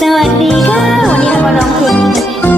สวัสดีค่ะ วันนี้เรามาร้องเพลง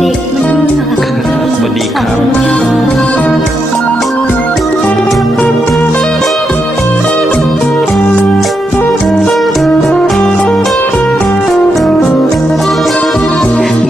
เด็กมันดื้อค่ะสวัสดีขคอบรับคุณค่ะ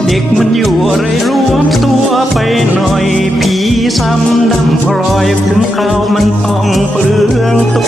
เด็กมันอยู่อะไรรวมตัวไปหน่อย ผีซ้ำดำพลอยถึงคราวมันต้องเปลืองตั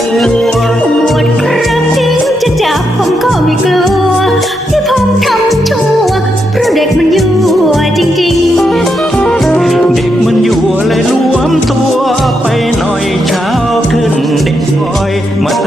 วหมดครั้งถึงจะจับผมก็ไม่กลัว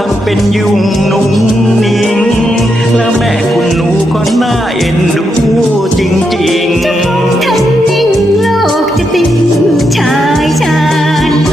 าทำเป็นยุ่งนุ่งนิ่ง แล้วแม่คุณหนูก็น่าเอ็นดูจริงๆทำนิ่งโลกจะติ่งชายชาญหม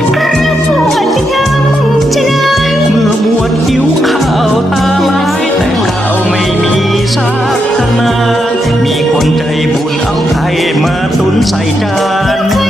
ดครั้งหมดที่ทำชนะๆเมื่อหมวดหิวข้าวตาลายแต่ข้าวไม่มีสักขนาดมีคนใจบุญเอาไข่มาตุนใส่จาน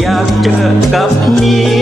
อยากเจอกับเมีย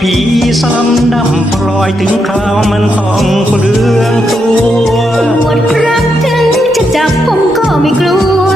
ผีซ้ำดำพลอยถึงคราวมันต้องเปลืองตัวหมดครั้งถึงจะจับผมก็ไม่กลัว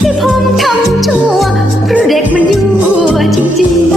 ที่ผมทำชั่วเพราะเด็กมันยั่วจริง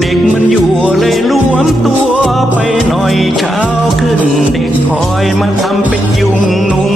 เด็กมันอยู่เลยรวมตัวไปหน่อยเช้าขึ้น เด็กคอยมาทำเป็นยุงนุ่ง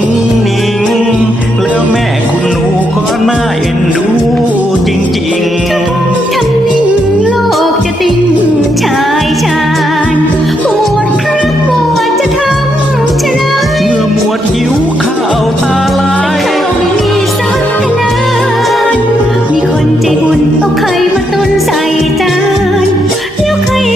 นิ่ง แล้วแม่คุณหนูก็น่าเอ็นดู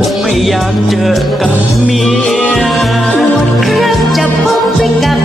ผมไม่อยากเจอกับเมียหมดเครื่องจะพุ่งไปกับ